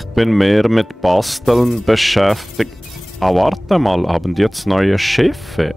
Ich bin mehr mit Basteln beschäftigt. Ah, warte mal, haben die jetzt neue Schiffe?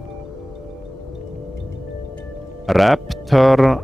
Raptor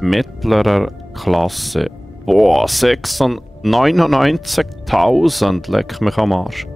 mittlerer Klasse. Boah, 99.000, leck mich am Arsch.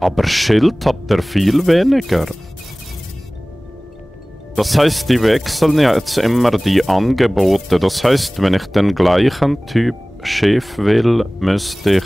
Aber Schild hat er viel weniger. Das heißt, die wechseln ja jetzt immer die Angebote. Das heißt, wenn ich den gleichen Typ Schiff will, müsste ich...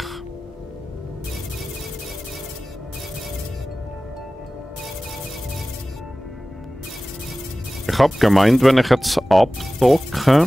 Ich habe gemeint, wenn ich jetzt abdocke...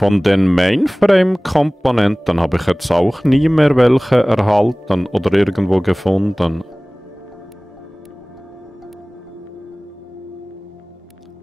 Von den Mainframe-Komponenten habe ich jetzt auch nie mehr welche erhalten oder irgendwo gefunden.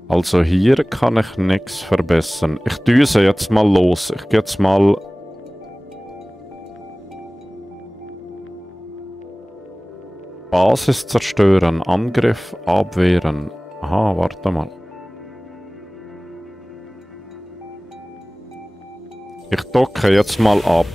Also hier kann ich nichts verbessern. Ich düse jetzt mal los. Ich gehe jetzt mal... Basis zerstören, Angriff abwehren. Aha, warte mal. Ich docke jetzt mal ab.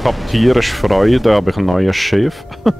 Ich hab tierisch Freude, habe ich ein neues Schiff.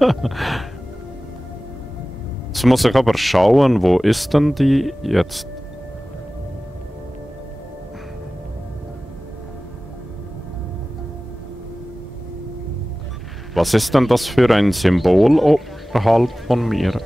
jetzt muss ich aber schauen, wo ist denn die jetzt? Was ist denn das für ein Symbol oberhalb von mir?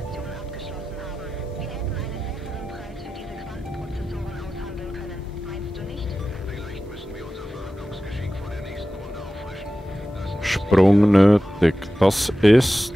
Sprung nötig. Das ist...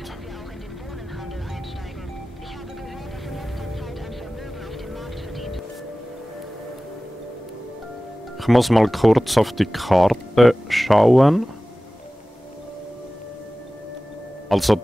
Ich muss mal kurz auf die Karte schauen. Also...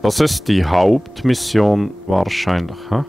Das ist die Hauptmission wahrscheinlich, hä?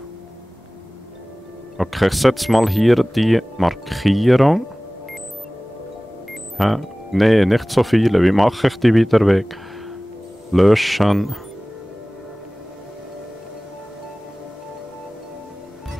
Okay, ich setze mal hier die Markierung. Hä? Nee, nicht so viele. Wie mache ich die wieder weg? Löschen.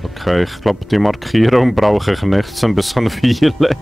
Okay, ich glaube, die Markierung brauche ich nicht, ein bisschen viele.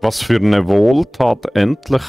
Was für eine Wohltat, endlich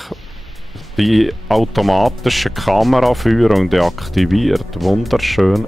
die automatische Kameraführung deaktiviert. Wunderschön.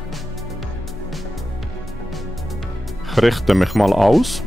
Ich richte mich mal aus.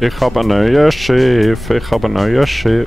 Ich habe ein neues Schiff, ich habe ein neues Schiff.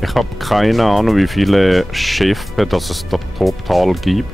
Ich habe keine Ahnung, wie viele Schiffe das es da total gibt.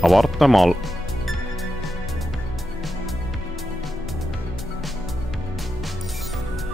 Aber warte mal.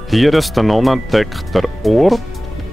Hier ist ein unentdeckter Ort,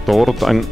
dort ein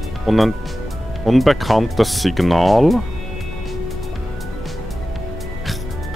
unbekanntes Signal.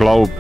Glaube,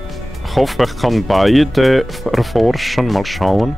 ich hoffe, ich kann beide erforschen. Mal schauen.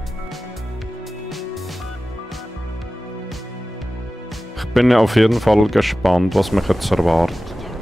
Ich bin auf jeden Fall gespannt, was mich jetzt erwartet.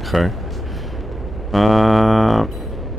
Okay. Äh,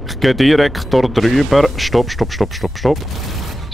ich gehe direkt dort drüber. Stopp, stopp, stopp, stopp, stopp.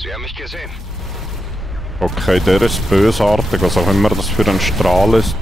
Sie haben mich gesehen. Okay, der ist bösartig, was auch immer das für ein Strahl ist.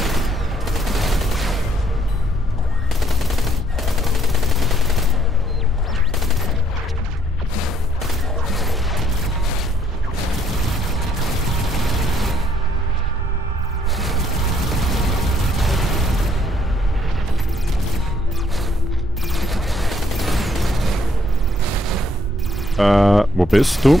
Bist du?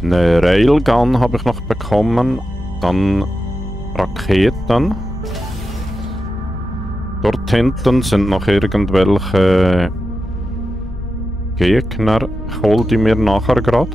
Eine Railgun habe ich noch bekommen. Dann Raketen. Dort hinten sind noch irgendwelche Gegner. Ich hole die mir nachher gerade.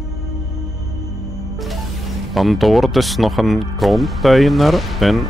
Dann dort ist noch ein Container, dann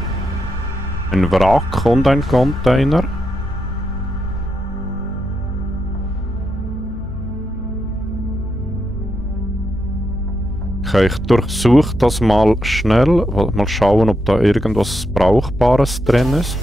ein Wrack und ein Container. Okay, ich durchsuche das mal schnell. Mal schauen, ob da irgendwas Brauchbares drin ist.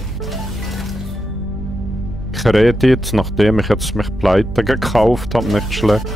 Kredit, nachdem ich jetzt mich pleite gekauft habe, nicht schlecht.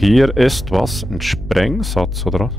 Hier ist was? Ein Sprengsatz, oder was?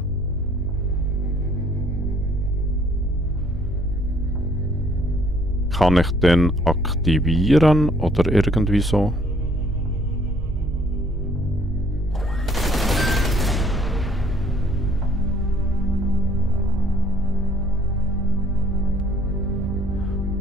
Kann ich den aktivieren oder irgendwie so?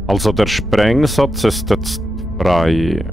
Also der Sprengsatz ist jetzt frei.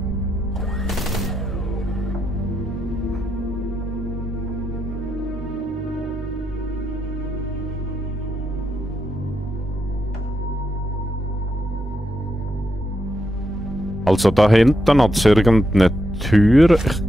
Also da hinten hat es irgendeine Tür. Ich,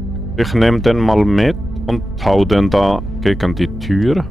ich nehme den mal mit und hau den da gegen die Tür.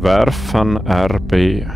Werfen RB.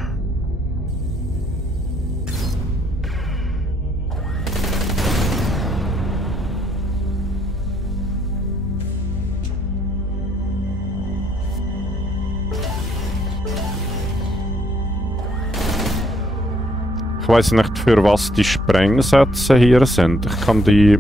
Ich weiß nicht, für was die Sprengsätze hier sind. Ich kann die...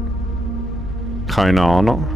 Keine Ahnung.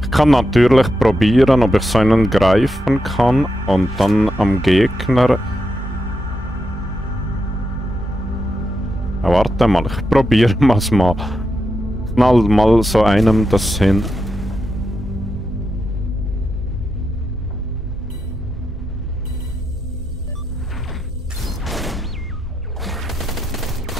Ich kann natürlich probieren, ob ich so einen greifen kann und dann am Gegner... Ja, warte mal, ich probiere es mal. Knall mal so einem das hin.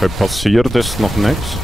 Okay, passiert ist noch nichts.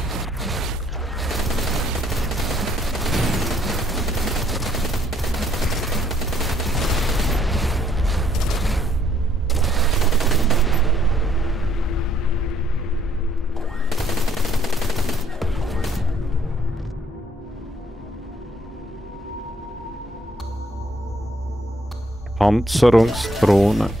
Panzerungsdrohne.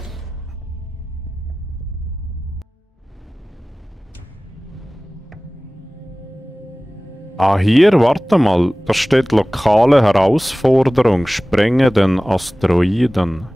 Ah, hier, warte mal. Da steht lokale Herausforderung. Sprenge den Asteroiden.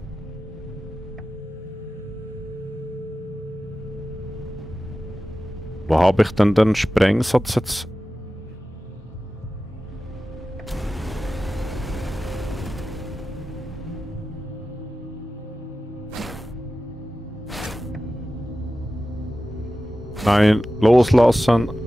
Wo habe ich denn den Sprengsatz jetzt? Nein, loslassen.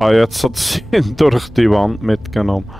Ah, jetzt hat sie ihn durch die Wand mitgenommen.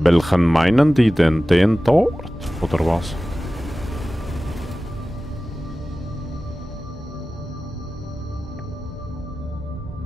Welchen meinen die denn? Den dort? Oder was?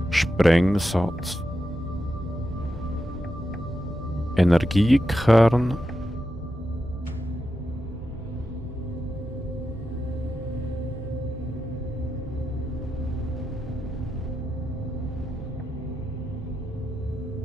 Sprengsatz. Energiekern.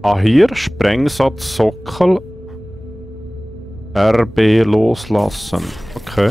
Ah, hier, Sprengsatz Sockel. RB loslassen. Okay.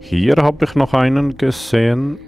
Hier habe ich noch einen gesehen.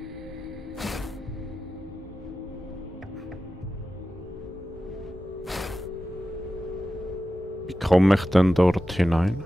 Wie komme ich denn dort hinein?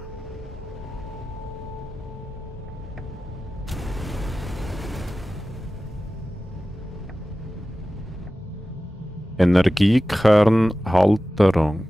Energiekernhalterung.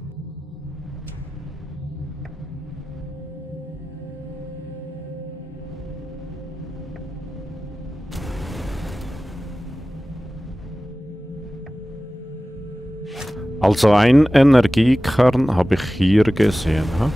Also ein Energiekern habe ich hier gesehen. He?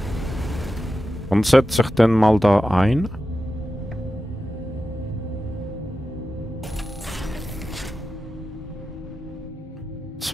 Und setze ich den mal da ein.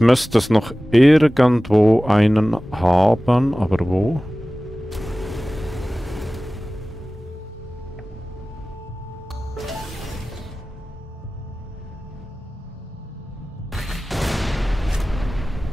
Müsste es noch irgendwo einen haben, aber wo?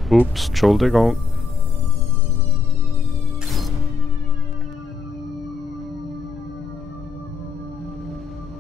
Ups, Entschuldigung.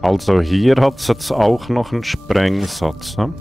Also hier hat es jetzt auch noch einen Sprengsatz. Ne?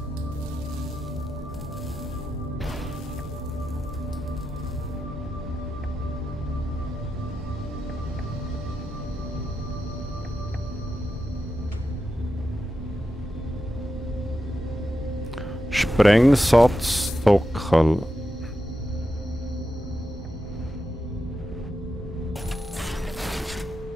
Sprengsatz Sockel.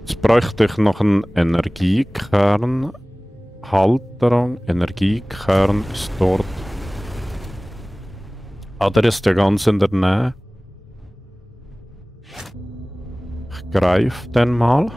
Jetzt bräuchte ich noch einen Energiekern. Halterung, Energiekern ist dort. Ah, der ist ja ganz in der Nähe. Ich greife den mal.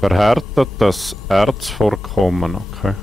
Verhärtetes Erzvorkommen, okay.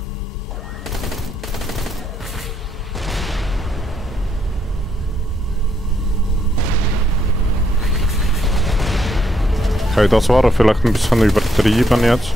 Okay, das war vielleicht ein bisschen übertrieben jetzt.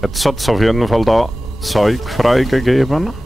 Jetzt hat es auf jeden Fall da Zeug freigegeben.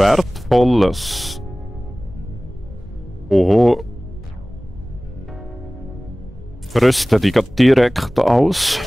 Wertvolles. Oho. Rüste die geht direkt aus.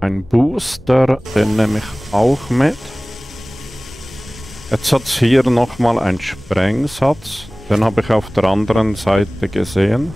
Ein Booster, den nehme ich auch mit. Jetzt hat es hier nochmal einen Sprengsatz. Den habe ich auf der anderen Seite gesehen.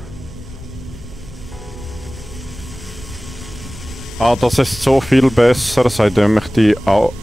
Ah, das ist so viel besser, seitdem ich die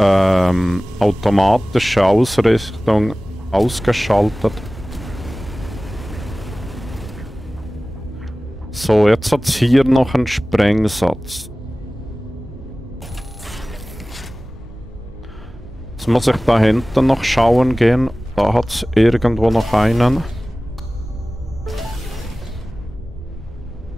ähm, automatische Ausrichtung ausgeschaltet So, jetzt hat es hier noch einen Sprengsatz. Jetzt muss ich da hinten noch schauen gehen. Da hat es irgendwo noch einen.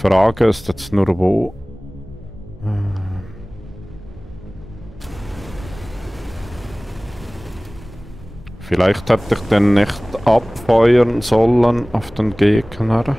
Frage ist jetzt nur wo. Vielleicht hätte ich den nicht abfeuern sollen auf den Gegner.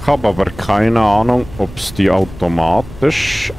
Ich habe aber keine Ahnung, ob es die automatisch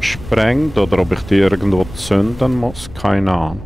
sprengt oder ob ich die irgendwo zünden muss. Keine Ahnung.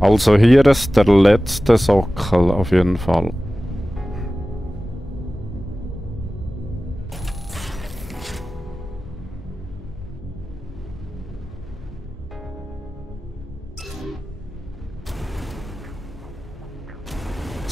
Also hier ist der letzte Sockel auf jeden Fall.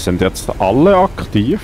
Sind jetzt alle aktiv?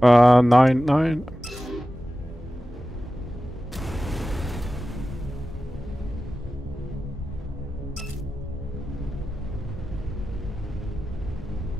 Äh, nein, nein.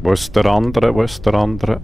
Wo ist der andere? Wo ist der andere?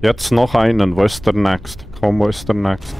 Jetzt noch einen. Wo ist der Next? Komm, wo ist der Next?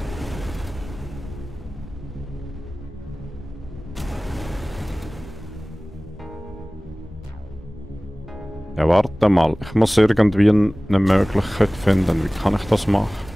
Ja, warte mal. Ich muss irgendwie eine Möglichkeit finden. Wie kann ich das machen?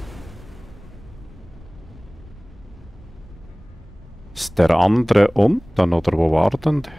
Der andere unten oder wo war denn der?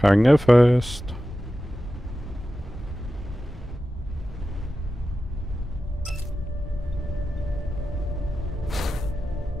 Hänge fest.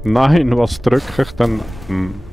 Nein, was drücke ich denn? Hm.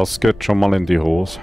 Das geht schon mal in die Hose.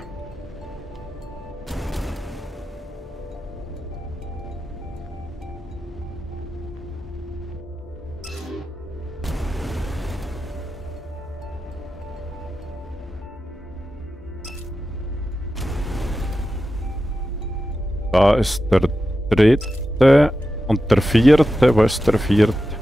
Da ist der dritte und der vierte. Wo ist der vierte?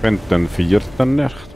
Ich finde den vierten nicht.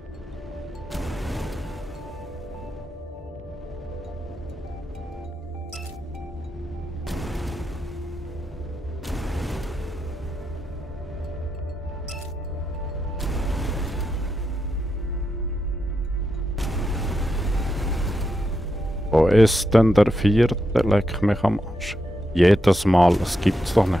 Wo ist denn der vierte? Leck mich am Arsch. Jedes Mal, das gibt's doch nicht.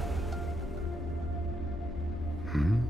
Hm.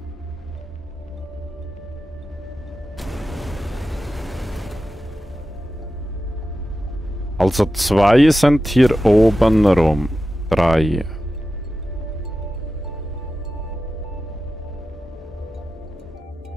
Also zwei sind hier oben rum. Drei.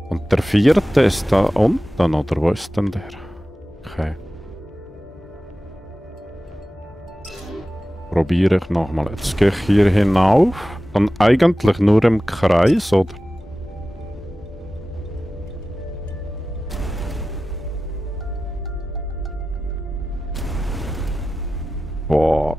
Und der vierte ist da unten, oder wo ist denn der? Okay. Probiere ich nochmal. Jetzt gehe ich hier hinauf. Dann eigentlich nur im Kreis, oder? Boah.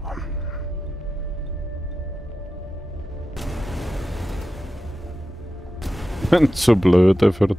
Bin zu blöde für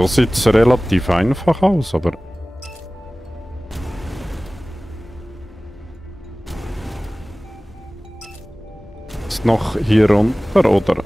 So sieht es relativ einfach aus, aber... Ist noch hier runter, oder?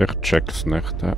Ich check's nicht. Ja.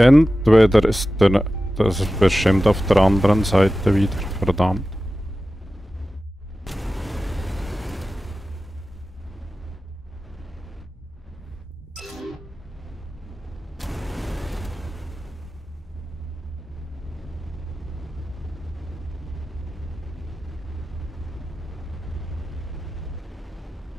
Entweder ist der, das ist bestimmt auf der anderen Seite wieder, verdammt.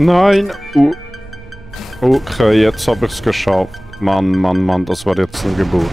Nein! Uh. Okay, jetzt habe ich es geschafft. Mann, Mann, Mann, das war jetzt eine Geburt.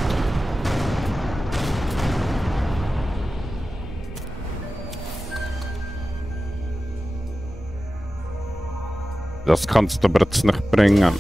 Das kannst du aber jetzt nicht bringen.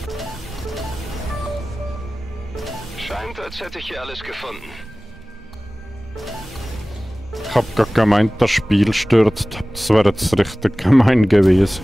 Scheint, als hätte ich hier alles gefunden. Ich hab gar gemeint, das Spiel stürzt. Das wäre jetzt richtig gemein gewesen.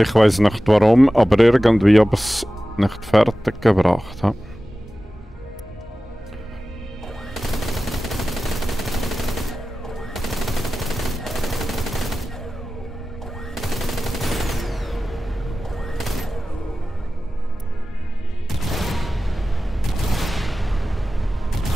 Ich weiß nicht warum, aber irgendwie habe ich es nicht fertig gebracht. Ja.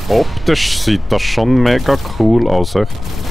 Optisch sieht das schon mega cool aus, echt.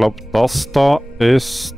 Glaube, das da ist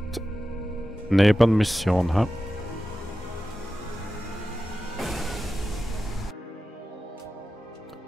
Nebenmission, hä?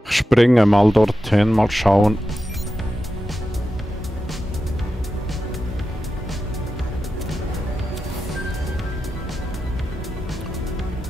Ich springe mal dorthin, mal schauen.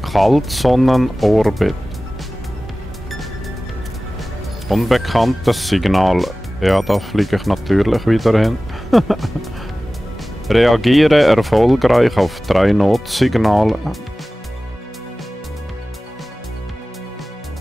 Kaltsonnenorbit. Unbekanntes Signal. Ja, da fliege ich natürlich wieder hin. Reagiere erfolgreich auf drei Notsignale.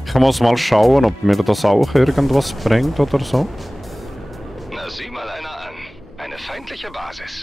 Ich muss mal schauen, ob mir das auch irgendwas bringt oder so. Na, sieh mal einer an. Eine feindliche Basis.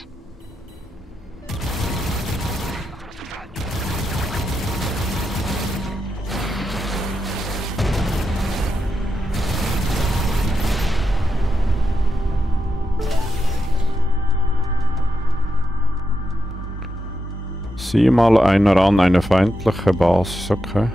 Sieh mal einer an, eine feindliche Basis, okay.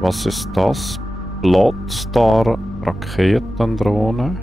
Was ist das? Bloodstar Raketendrohne.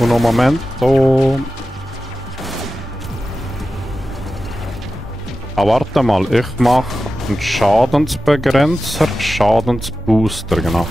Uno momento. Ah, warte mal, ich mach einen Schadensbegrenzer, Schadensbooster, genau.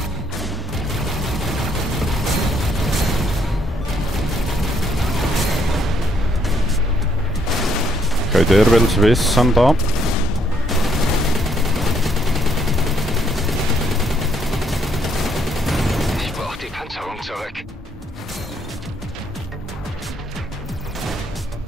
Okay, der will's wissen da.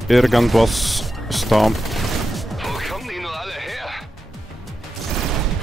Irgendwas ist da. Wo kommen die nur alle her?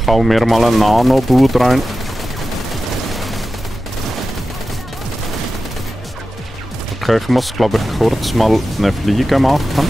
Hau mir mal ein Nano-Boot rein. Okay, ich muss glaube ich kurz mal eine Fliege machen.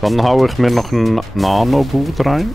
Dann hau ich mir noch ein Nano-Boot rein.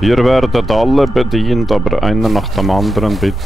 Hier werden alle bedient, aber einer nach dem anderen bitte.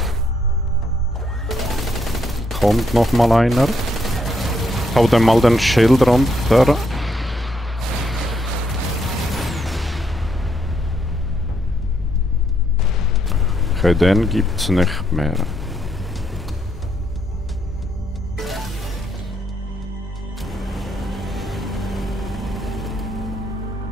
Kommt noch mal einer. Hau dem mal den Schild runter. Okay, den gibt's nicht mehr.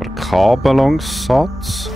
Verkabelungssatz.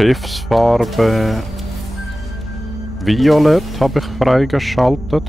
Schiffsfarbe Violett habe ich freigeschaltet.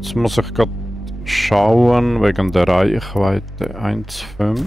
Jetzt muss ich gerade schauen wegen der Reichweite 1,5.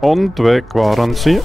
Und weg waren sie.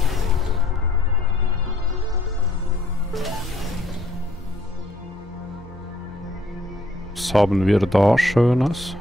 Was haben wir da Schönes?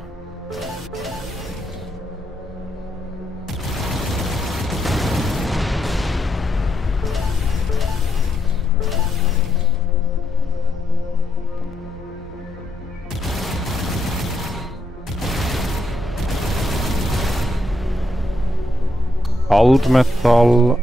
metal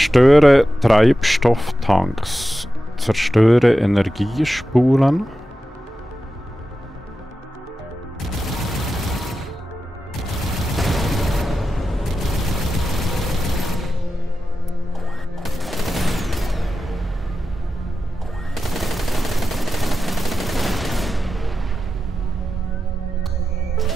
Zerstöre Treibstofftanks. Zerstöre Energiespulen.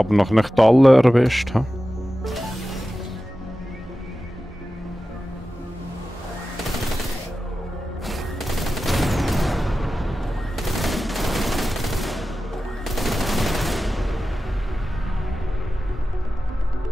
Aber noch nicht alle erwischt. He?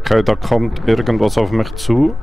Okay, da kommt irgendwas auf mich zu.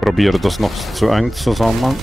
Probiere das noch zu eng zusammen.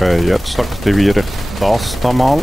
Okay, jetzt aktiviere ich das da mal.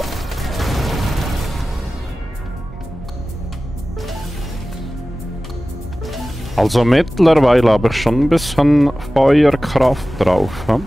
Also mittlerweile habe ich schon ein bisschen Feuerkraft drauf. Hm?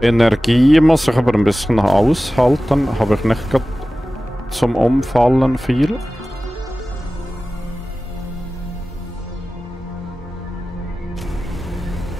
Energie muss ich aber ein bisschen aushalten. Habe ich nicht zum Umfallen viel.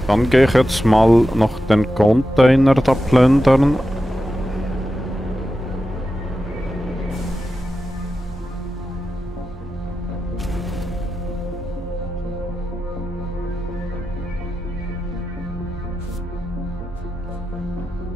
Dann gehe ich jetzt mal noch den Container da plündern.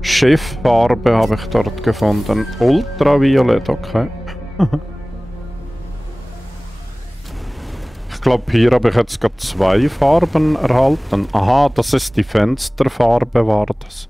Schifffarbe habe ich dort gefunden. Ultraviolett, okay. glaube, hier habe ich jetzt gerade zwei Farben erhalten. Aha, das ist die Fensterfarbe, war das.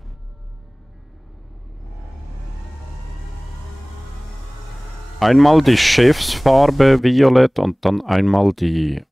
Einmal die Schiffsfarbe Violett und dann einmal die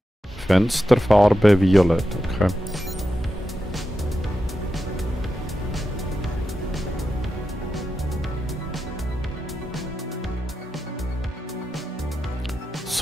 Fensterfarbe Violett, okay.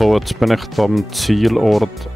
So, jetzt bin ich am Zielort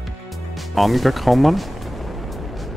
angekommen.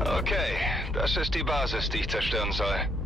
Okay, das ist die Basis, die ich zerstören soll.